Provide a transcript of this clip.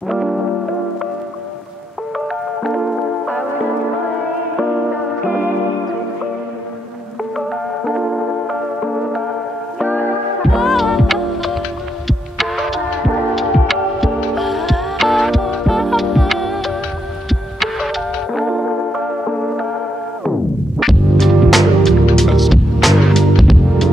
you